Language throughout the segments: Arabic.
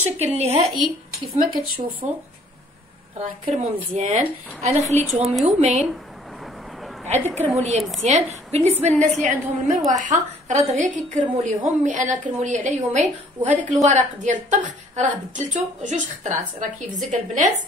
الشكل النهائي كيف ما كتشوفوا راه كرموا مزيان. أنا خليتهم يومين. عاد كرموا ليا مزيان. بالنسبة للناس اللي عندهم المروحة راه دغيا كيكرموا ليهم. مي أنا كرموا ليا على يومين. وهذاك الورق ديال الطبخ راه بدلته جوج خطرات. راه كيفزق البنات.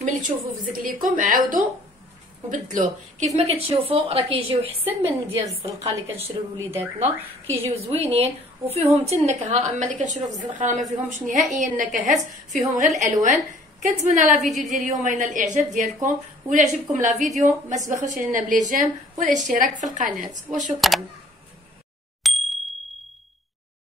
ملي تشوفوا فزق ليكم عاودوا وبدلوه كيف ما كتشوفوا راه كيجيو حسن من ديال الزنقة اللي كنشريو لوليداتنا. كيجيو زوينين وفيهم حتى النكهه أما اللي كنشريو في الزنقة ما فيهمش نهائيا نكهات فيهم غير الألوان. كنتمنى لا فيديو ديال اليوم ينال الإعجاب ديالكم. ولا عجبكم لا فيديو ما تبخلوش علينا بلي جيم والاشتراك في القناة. وشكرا.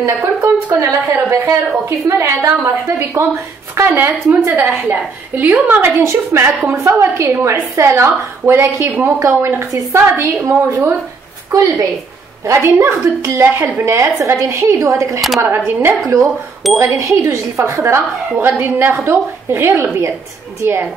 كنتمنى كلكم تكونوا على خير وبخير وكيف ما العادة مرحبا بكم في قناة منتدى أحلام. اليوم غادي نشوف معكم الفواكه المعسلة ولكن بمكون اقتصادي موجود في كل بيت. غادي ناخذ التلاحه البنات غادي نحيدوا هذاك الحمر غادي ناكلوه وغادي نحيدوا الجلفة الخضراء وغادي ناخذوا غير الابيض ديالو.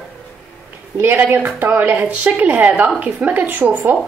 اللي غادي نقطعوه على هذا الشكل هذا كيف ما كتشوفوا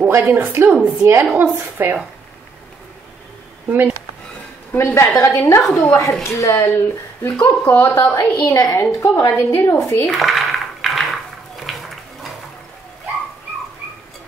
وغادي نغسلوه مزيان ونصفيوه. من من بعد غادي ناخذ واحد الكوكوط أو أي اناء عندكم غادي نديروه فيه.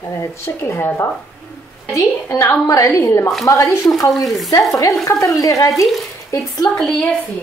على هذا الشكل هذا. غادي نعمر عليه الماء. ما غاديش نقوي بزاف غير القدر اللي غادي يتسلق ليا فيه.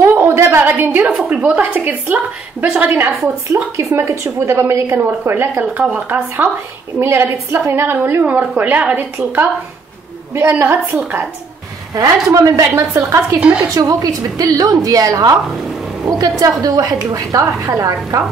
فوق ودابا غادي نديرو فوق البوطة حتى كيتسلق باش غادي نعرفوه تسلق. كيف ما كتشوفوا دابا ملي كنوركو عليها كنلقاوها قاصحة. ملي غادي تسلق لينا غنوليو نوركو عليها. غادي تلقى بأنها تسلقات. ها نتوما من بعد ما تسلقات كيف ما كتشوفوا كيتبدل اللون ديالها. وكتاخذوا واحد الوحدة بحال هكا.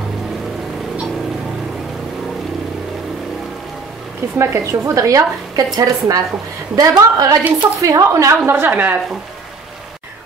كيف ما كتشوفوا دغيا كتهرس معكم دابا غادي نصفيها ونعاود نرجع معكم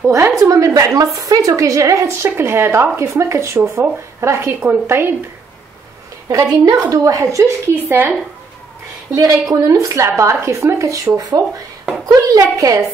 وها نتوما من بعد ما صفيتو كيجي على هذا الشكل هذا كيف ما كتشوفوا راه كيكون طيب. غادي ناخذوا واحد جوج كيسان اللي غيكونوا نفس العبار كيف ما كتشوفوا كل كاس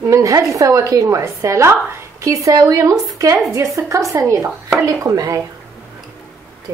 من هاد الفواكه المعسلة كيساوي نص كاس ديال السكر سنيدة. خليكم معايا.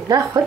ناخذ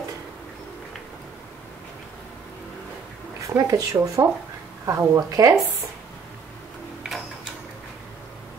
كيف ما كتشوفوا ها هو كاس.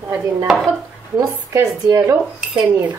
غادي ناخذ نص كاس ديالو سنيده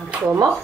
هانتوما.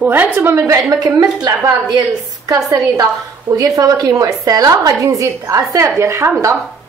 وهانتوما من بعد ما كملت العبار ديال السكر سنيده وديال الفواكه معسلة غادي نزيد عصير ديال حامضة.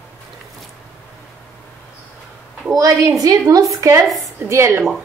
وغادي نزيد نص كاس ديال الماء.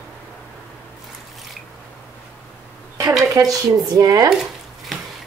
نحرك هادشي مزيان.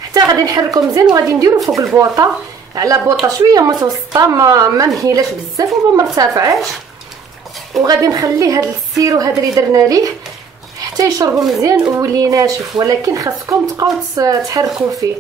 حتى غادي نحركو مزيان وغادي نديرو فوق البوطة. على بوطة شوية متوسطة ما ما مهيلاش بزاف وما مرتفعاش. وغادي نخلي هاد السيرو هذا اللي درنا ليه حتى يشربوا مزيان ويولي ناشف ولكن خاصكم تبقاو تحركوا فيه.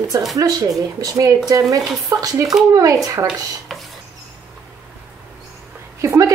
ما تغفلوش عليه باش ما يتلصقش لكم وما يتحركش.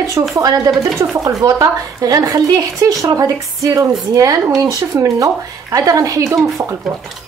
كتشوفوا أنا دابا درتو فوق البوطه غنخليه حتى يشرب هذاك السيرو مزيان وينشف منه عاد غنحيدو من فوق البوطه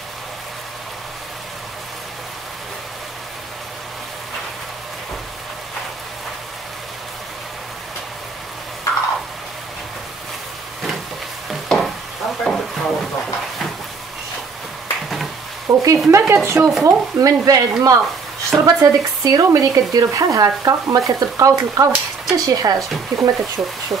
وكيف ما كتشوفوا من بعد ما شربت هذاك السيرو ملي كديروا بحال هكا ما كتبقاو تلقاو حتى شي حاجة. كيف ما كتشوفوا شوف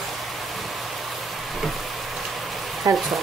هانتوما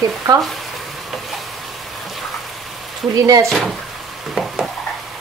كيبقى. تولي ناشفه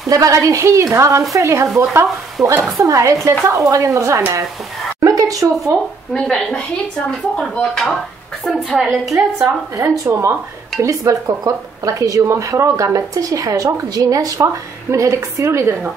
دابا غادي نحيدها غنطفي عليها البوطة وغنقسمها على ثلاثة وغادي نرجع معكم كما كتشوفوا من بعد ما حيدتها من فوق البوطة قسمتها على ثلاثة ها نتوما. بالنسبة للكوكوط راه كيجيو محروقه ما حتى شي حاجة كتجي ناشفة من هذاك ال sirop اللي درنا.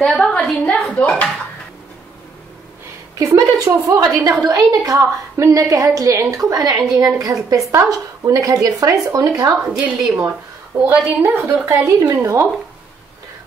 دابا غادي ناخذ كيف ما كتشوفوا غادي ناخذ أي نكهة من النكهات اللي عندكم. أنا عندي هنا نكهة ال pistache ونكهة ديال ال fraise ونكهة ديال الليمون وغادي ناخذ القليل منهم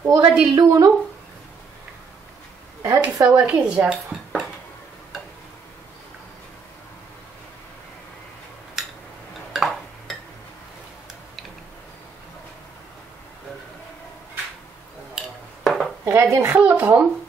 وغادي نلونوا هاد الفواكه الجافة. غادي نخلطهم.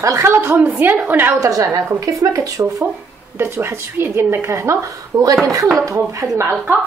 غنخلطهم مزيان ونعاود نرجع معكم كيف ما كتشوفوا درت واحد شوية ديال النكهة هنا وغادي نخلطهم بواحد المعلقة.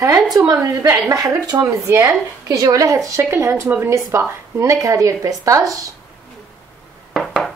ها نتوما من بعد ما حركتهم مزيان كيجيو على هذا الشكل. ها نتوما بالنسبة للنكهة ديال ال pistache.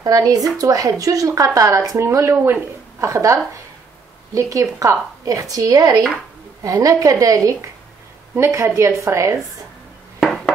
راني زدت واحد جوج القطرات من الملون أخضر اللي كيبقى اختياري. هنا كذلك نكهة ديال ال fraise.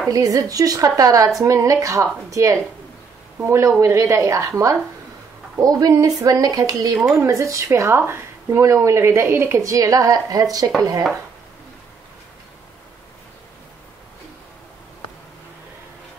اللي زدت جوج قطرات من نكهة ديال ملون غذائي أحمر وبالنسبة لنكهة الليمون ما زدتش فيها الملون الغذائي اللي كتجي على هذا الشكل هذا.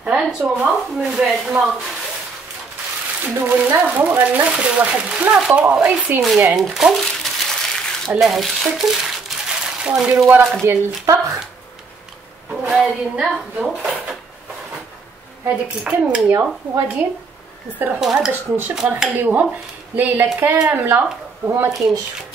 هانتوما من بعد ما لوناهم غناخدو واحد البلاطو أو أي صينيه عندكم على هذا الشكل وغنديرو ورق ديال الطبخ. وغادي ناخدو هذيك الكمية وغادي نسرحوها باش تنشف غنخليوهم ليلة كاملة وهما كينشفوا.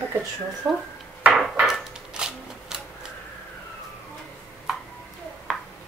هكا تشوفوا.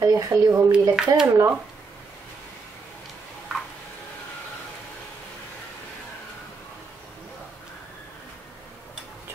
غادي نخليوهم ليلة كاملة.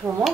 نتوما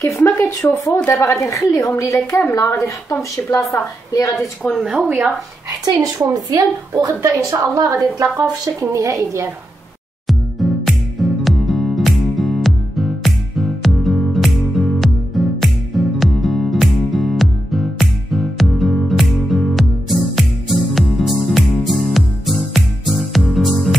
كيف ما كتشوفوا دابا غادي نخليهم ليلة كاملة غادي نحطهم في شي بلاصة اللي غادي تكون مهوية حتى ينشفوا مزيان وغدا إن شاء الله غادي نتلاقاو في الشكل النهائي ديالهم.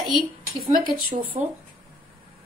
النهائي كيف ما كتشوفوا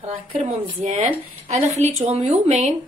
راه كرموا مزيان. أنا خليتهم يومين.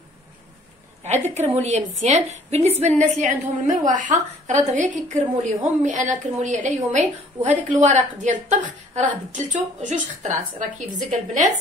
عاد كرموا ليا مزيان. بالنسبة للناس اللي عندهم المروحة راه دغيا كيكرموا ليهم. مي أنا كرموا ليا على يومين. وهذاك الورق ديال الطبخ راه بدلته جوج خطرات. راه كيفزق البنات.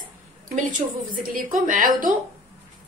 ملي تشوفوا فزق ليكم عاودوا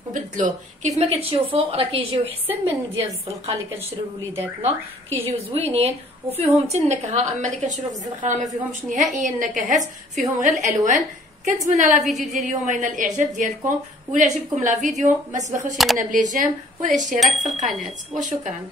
وبدلوه كيف ما كتشوفوا راه كيجيو حسن من ديال الزنقة اللي كنشريو لوليداتنا. كيجيو زوينين وفيهم حتى النكهه أما اللي كنشريو في الزنقة ما فيهمش نهائيا نكهات فيهم غير الألوان. كنتمنى لا فيديو ديال اليوم ينال الإعجاب ديالكم. ولا عجبكم لا فيديو ما تبخلوش لنا بلي جيم والاشتراك في القناة. وشكرا.